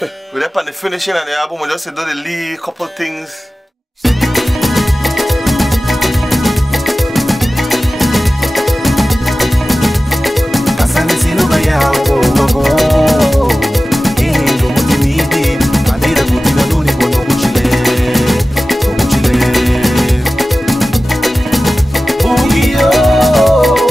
We're up on the finishing of the album, we just do the lead couple things.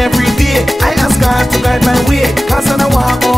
Every day, I ask God to guide my way. Cause I don't want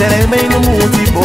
Serei no multibo.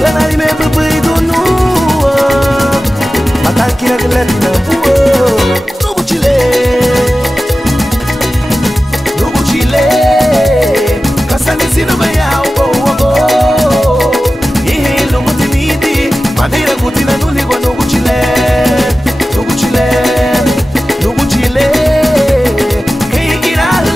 When I remember we don't know. Mataki na gileti na